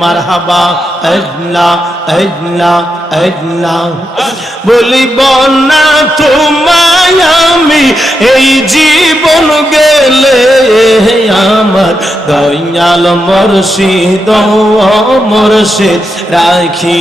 মারহাবা, আল্লাহ আল্লাহ আল্লাহ। বলিব না তোমায় আমি, এই জীবন গেলে আমার দয়াল মর্শিদ মর্শিদ রাখি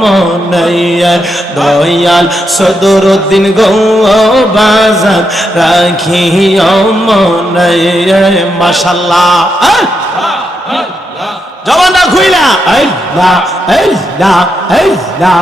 মনাইয়া দয়াল সদরুদ্দিন গৌ বাজার রাখি মনাইয়া মাশাল্লাহ! জবানটা খুইলা আল্লাহ আল্লাহ আল্লাহ।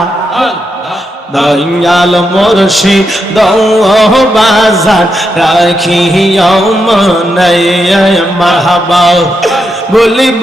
দয়াল মর্শি দৌ বাজার রাখি মনাইয়া মারহাবা বলিব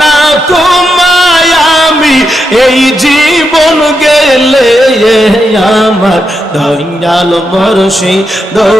না তোমায় আমি এই জীবন গেলে আমার। দয়াল মর্শি দৌ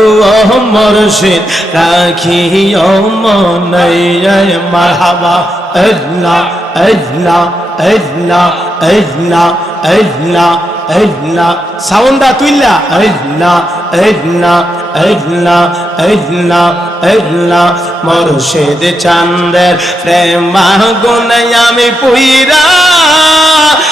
মর্শি রাখি মনাইয়া মারহাবা أذنى أذنى أذنى أذنى أذنى أذنى ساوندا تويلا أذنى أذنى أذنى أذنى أذنى مرشد چندر فريم مهگون يامي پويرا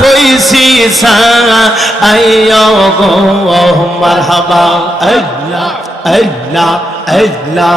হইছি আইয় গো মারহাবা আল্লাহ আল্লাহ আল্লাহ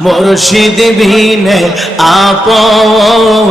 মুর্শিদ বিনে আপন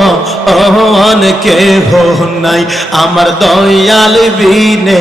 কে হো নাই। আমার দয়াল বিনে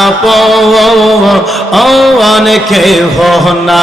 আপন কে হো না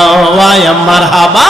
আমার হাবা।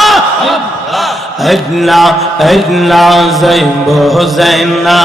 জৈব, জৈনা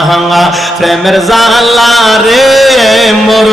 প্রেমের জালা রে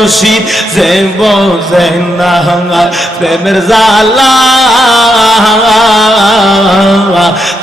মুর্শিদ জৈব জৈনা প্রেমের জালা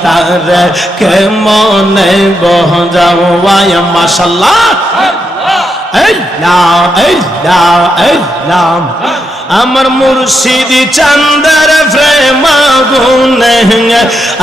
তারে কে মনে বহ যাও মাশাল্লাহ আল্লাহ আল্লাহ আল্লাহ আমার মুর্শিদি চান্দার প্রেম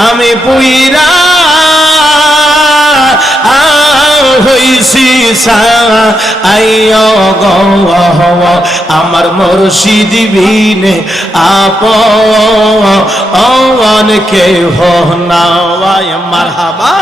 আমি পুইরা। হইছি আমার মুর্শিদি বিনে আপ অনকে হো না মারহাবা।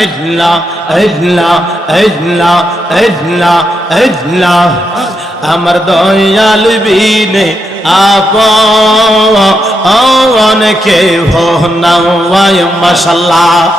আল্লাহ আল্লাহ আল্লাহ আল্লাহ আল্লাহ, আমার দয়াল বিনে আপন কে হো নওয়ায় মাশাল্লাহ।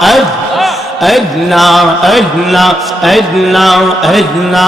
আল্লাহ আল্লাহ আল্লাহ আল্লাহ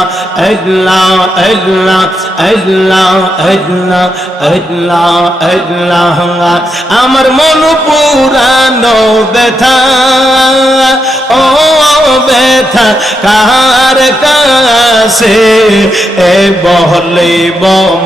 আল্লাহ আল্লাহ আল্লাহ আল্লাহ আল্লাহ আল্লাহ আমার মন পুরানো ব্যথা, ও ব্যথা, কার কাছে এ বহলে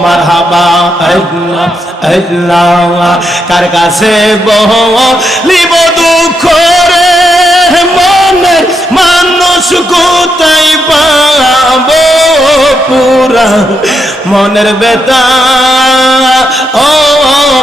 মারহাবা। আল্লাহ আল্লাহ, কার কাছে বহলিব দুঃখ রে? মনে মানুষ কোথায় পাবো পুরা? মনের বেতা ও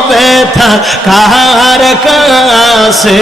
ব্যথা কার কাছে?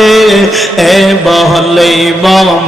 এ বহলে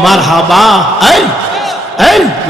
মারহাবা। এই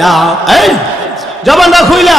না এই জবানটা খুইলা।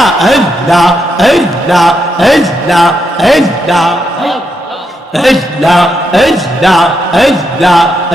না এই না এই না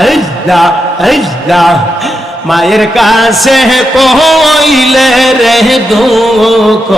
এই না এই না মায়ের কাছে কইলে রে দুঃখ।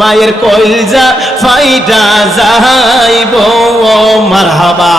মায়ের কইজা ফাইটা যাইব। মারহাবা।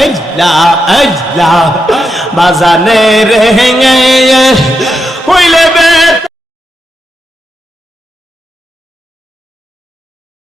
আল্লাহ আল্লাহ বাজানে রে হইলে বে